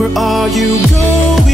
you going?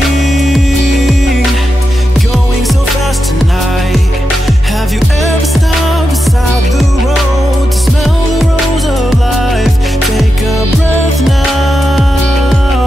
Going so fast tonight. Have you ever stopped beside the road to smell the rose of life? Take a breath now.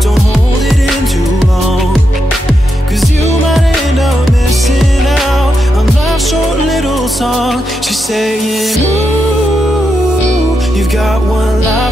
Don't hold it in too long. Cause you might end up missing out on life's short little song. She's saying, Ooh, you've got one life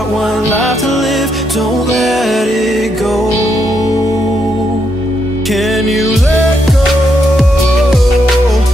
got one life to live, don't let it go. Can you let go?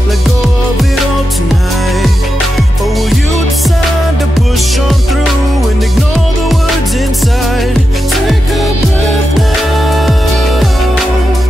Let go of it all tonight. Or will you decide to push on through and ignore the words inside? Take a breath now.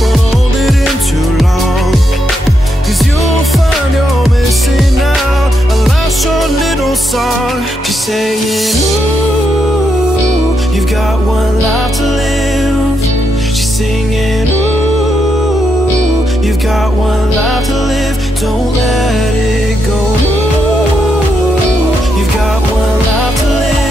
Don't hold it in too long. Cause you'll find you're missing out a last short little song. She's saying, Ooh, Don't